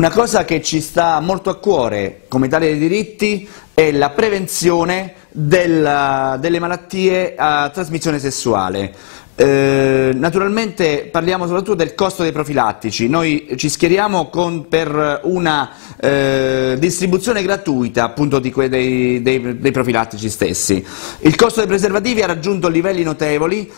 Una cosa che ci sta molto a cuore come Italia dei diritti è la prevenzione della, delle malattie a trasmissione sessuale. Eh, naturalmente parliamo soprattutto del costo dei profilattici, noi ci schieriamo con, per una eh, distribuzione gratuita appunto di dei, dei, dei, profilattici stessi. Il costo dei preservativi ha raggiunto livelli notevoli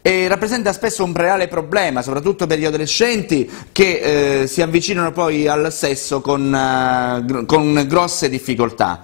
e rappresenta spesso un reale problema, soprattutto per gli adolescenti che eh, si avvicinano poi al sesso con, eh, con grosse difficoltà.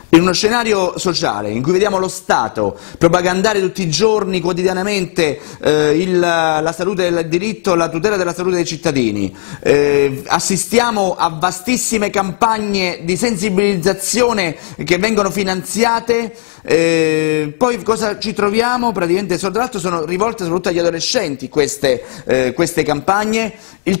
In uno scenario sociale in cui vediamo lo Stato propagandare tutti i giorni, quotidianamente, eh, il, la salute del diritto, la tutela della salute dei cittadini, eh, assistiamo a vastissime campagne di sensibilizzazione che vengono finanziate, eh, poi cosa ci troviamo? Praticamente, tra sono rivolte soprattutto agli adolescenti queste, eh, queste campagne, il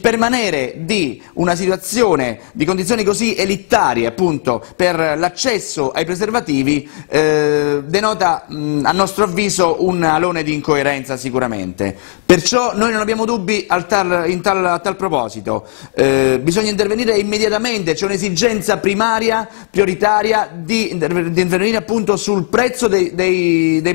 permanere di una situazione, di condizioni così elitarie appunto per l'accesso ai preservativi eh, denota mh, a nostro avviso un alone di incoerenza sicuramente. Perciò noi non abbiamo dubbi tal, tal, a tal proposito, eh, bisogna intervenire immediatamente, c'è un'esigenza primaria, prioritaria di, di intervenire appunto sul prezzo dei, dei, dei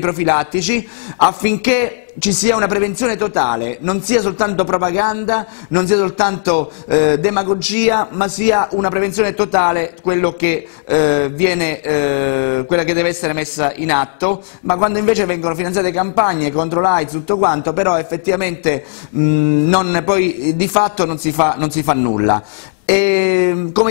profilattici affinché ci sia una prevenzione totale, non sia soltanto propaganda, non sia soltanto eh, demagogia, ma sia una prevenzione totale che, eh, viene, eh, quella che deve essere messa in atto, ma quando invece vengono finanziate campagne contro l'AIDS, tutto quanto, però effettivamente mh, non, poi di fatto non si fa, non si fa nulla. E come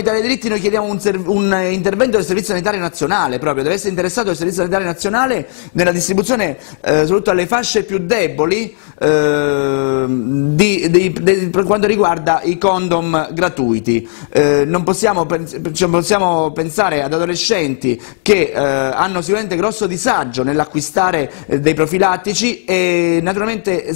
Italia dei diritti noi chiediamo un, un, intervento del Servizio Sanitario Nazionale, proprio deve essere interessato il Servizio Sanitario Nazionale nella distribuzione eh, soprattutto alle fasce più deboli eh, di, di, di, per quanto riguarda i condom gratuiti. Eh, non possiamo, cioè possiamo, pensare ad adolescenti che eh, hanno sicuramente grosso disagio nell'acquistare eh, dei profilattici e naturalmente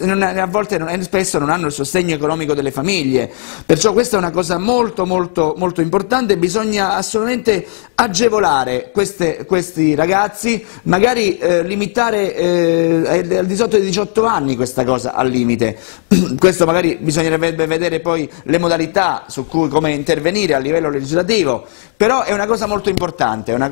non, a volte non, spesso non hanno il sostegno economico delle famiglie, perciò questa è una cosa molto molto molto molto importante, bisogna assolutamente agevolare queste, questi ragazzi, magari eh, limitare eh, al di sotto dei 18 anni questa cosa al limite. Questo magari bisognerebbe vedere poi le modalità su cui come intervenire a livello legislativo, però è una cosa molto importante, è una,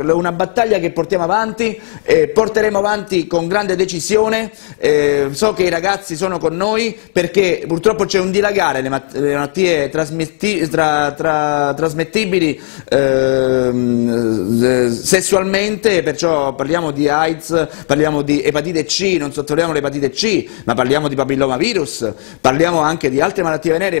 una battaglia che portiamo avanti, eh, porteremo avanti con grande decisione, eh, so che i ragazzi sono con noi perché purtroppo c'è un dilagare le, malattie trasmetti, tra, tra, trasmettibili ehm, sessualmente, perciò parliamo di AIDS, parliamo di epatite C, non sottolineiamo l'epatite C, ma parliamo di papillomavirus, parliamo anche di altre malattie venere,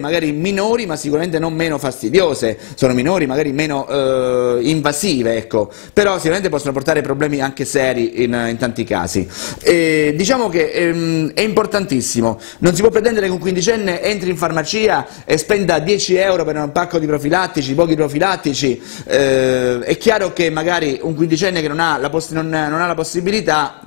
magari minori ma sicuramente non meno fastidiose, sono minori, magari meno eh, eh, invasive, ecco. però sicuramente possono portare problemi anche seri in, in tanti casi. E diciamo che ehm, è importantissimo, non si può pretendere che un quindicenne entri in farmacia e spenda 10 euro per un pacco di profilattici, pochi profilattici, eh, è chiaro che magari un quindicenne che non ha la, non, non ha la possibilità,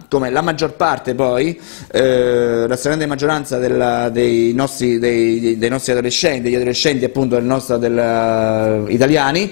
come la maggior parte poi, eh, la stragrande maggioranza della, dei, nostri, dei, dei, nostri, adolescenti, degli adolescenti appunto del nostro, del, uh, italiani,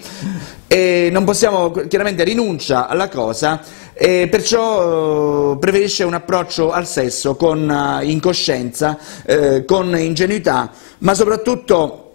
e non possiamo, chiaramente rinuncia alla cosa e perciò eh, preferisce un approccio al sesso con uh, incoscienza, eh, con ingenuità, ma soprattutto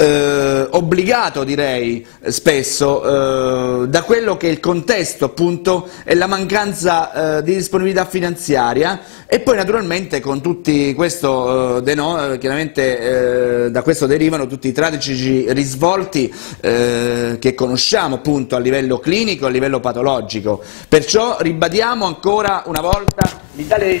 eh, obbligato direi spesso eh, da quello che è il contesto appunto e la mancanza eh, di disponibilità finanziaria e poi naturalmente con tutti questo eh, deno, chiaramente eh, da questo derivano tutti i tragici risvolti eh, che conosciamo appunto a livello clinico, a livello patologico. Perciò ribadiamo ancora una volta l'Italia dei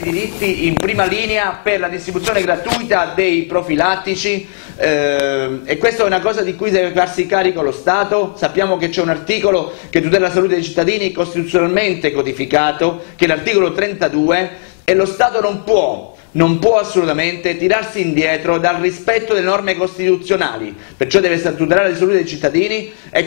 diritti in prima linea per la distribuzione gratuita dei profilattici eh, e questa è una cosa di cui deve farsi carico lo Stato, sappiamo che c'è un articolo che tutela la salute dei cittadini costituzionalmente codificato, che è l'articolo 32 e lo Stato non può non può assolutamente tirarsi indietro dal rispetto delle norme costituzionali, perciò deve tutelare la salute dei cittadini e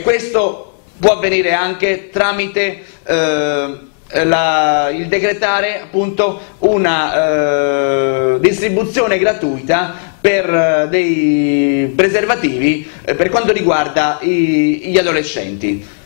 questo può avvenire anche tramite eh, la, il decretare appunto una eh, distribuzione gratuita per eh, dei preservativi eh, per quanto riguarda i, gli adolescenti.